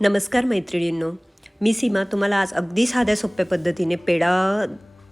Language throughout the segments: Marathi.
नमस्कार मैत्रिणींनो. मी सीमा तुम्हाला आज अगदी साध्या सोप्या पद्धतीने पेढा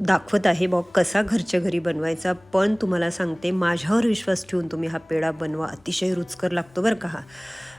दाखवत आहे बॉ कसा घरच्या घरी बनवायचा पण तुम्हाला सांगते माझ्यावर विश्वास ठेवून तुम्ही हा पेढा बनवा अतिशय रुचकर लागतो बरं का हा.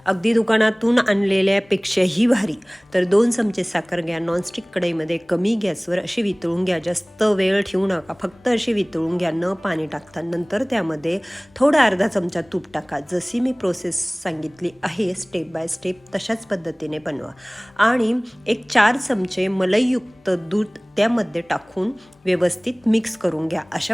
अगदी दुकानातून आणलेल्यापेक्षाही भारी. तर दोन चमचे साखर घ्या नॉनस्टिक कढईमध्ये कमी गॅसवर अशी वितळून घ्या जास्त वेळ ठेवू नका फक्त अशी वितळून घ्या न पाणी टाकता. नंतर त्यामध्ये थोडा अर्धा चमचा तूप टाका. जशी मी प्रोसेस सांगितली आहे स्टेप बाय स्टेप तशाच पद्धतीने बनवा. आणि एक चार चमचे मलईयुक्त दूध त्यामध्ये टाकून व्यवस्थित मिक्स करून घ्या अशा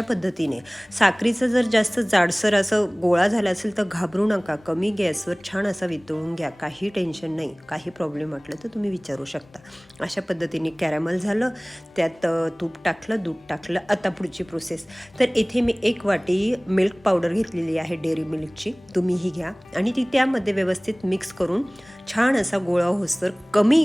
पद्धतीने. साखरीचं जर जास्त जाडसर असं गोळा झाला असेल तर घाबरू नका. कमी गॅसवर छान असा वितळून घ्या. काही टेन्शन नाही. काही प्रॉब्लेम वाटलं तर तुम्ही विचारू शकता. अशा पद्धतीने कॅरॅमल झालं. त्यात तूप टाकलं दूध टाकलं. आता पुढची प्रोसेस तर इथे मी एक वाटी मिल्क पावडर घेतलेली आहे डेअरी मिल्कची तुम्हीही घ्या. आणि ती त्यामध्ये व्यवस्थित मिक्स करून छान असा गोळा होसर कमी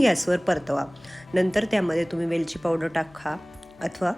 गॅसवर परतवा. नंतर त्यामध्ये तुम्ही वेलची पावडर टाका टाका अथवा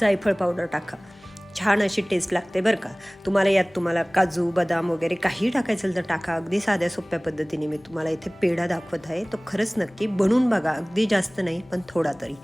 जायफळ पावडर टाका. छान अशी टेस्ट लागते बरं का. तुम्हाला यात तुम्हाला काजू बदाम वगैरे काही टाकायचं तर टाका. अगदी साध्या सोप्या पद्धतीने मी तुम्हाला इथे पेढा दाखवत आहे. तो खरंच नक्की बनवून बघा. अगदी जास्त नाही पण थोडा तरी.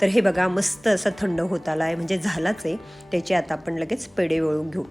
तर हे बघा मस्त असा थंड होत आला आहे म्हणजे झालाच आहे. त्याचे आता आपण लगेच पेढे वळून घेऊ.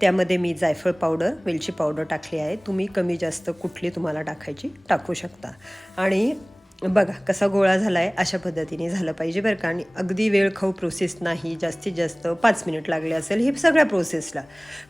त्यामध्ये मी जायफळ पावडर वेलची पावडर टाकली आहे. तुम्ही कमी जास्त कुठली तुम्हाला टाकायची टाकू शकता. आणि बघा कसा गोळा झाला आहे अशा पद्धतीने झालं पाहिजे बरं का. आणि अगदी वेळ खाऊ प्रोसेस नाही जास्तीत जास्त पाच मिनिट लागले असेल हे सगळ्या प्रोसेसला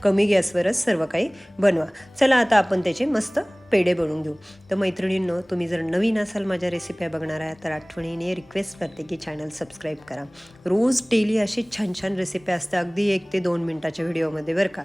कमी गॅसवरच सर्व काही बनवा. चला आता आपण त्याचे मस्त पेढे बनवून घेऊ तर मैत्रिणींनो तुम्ही जर नवीन असाल माझ्या रेसिप्या बघणार आहे तर आठवणीने रिक्वेस्ट करते की चॅनल सबस्क्राईब करा. रोज डेली अशी छान छान रेसिप्या असतात अगदी एक ते दोन मिनटाच्या व्हिडिओमध्ये बरं का?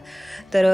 तर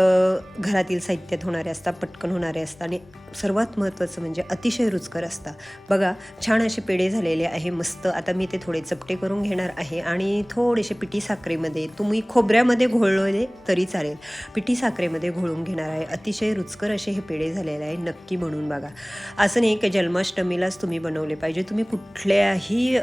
घरातील साहित्यात होणारे असतात पटकन होणारे असतात आणि सर्वात महत्त्वाचं म्हणजे अतिशय रुचकर असतात. बघा छान असे पेढे झालेले आहे मस्त. आता मी ते थोडे चपटे करून घेणार आहे आणि थोडेसे पिठी साखरेमध्ये तुम्ही खोबऱ्यामध्ये घोळले तरी चालेल. पिठी साखरेमध्ये घोळून घेणार आहे. अतिशय रुचकर असे हे पेढे झालेले आहे. नक्की बनवून बघा. असं नाही की जन्माष्टमीलाच तुम्ही बनवले पाहिजे. तुम्ही कुठल्याही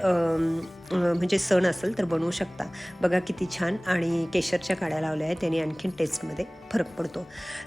म्हणजे सण असेल तर बनवू शकता. बघा किती छान आणि केशरच्या काड्या लावल्या आहेत. त्याने आणखीन टेस्टमध्ये फरक पडतो.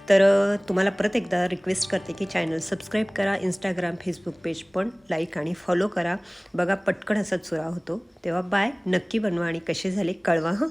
तर तुम्हाला परत एकदा रिक्वेस्ट करते की चॅनल सबस्क्राईब करा. इंस्टाग्राम फेसबुक पेज पण लाईक आणि फॉलो करा. बघा पटकन असा चुरा होतो. तेव्हा बाय नक्की बनवा आणि कसे झाले कळवा हं?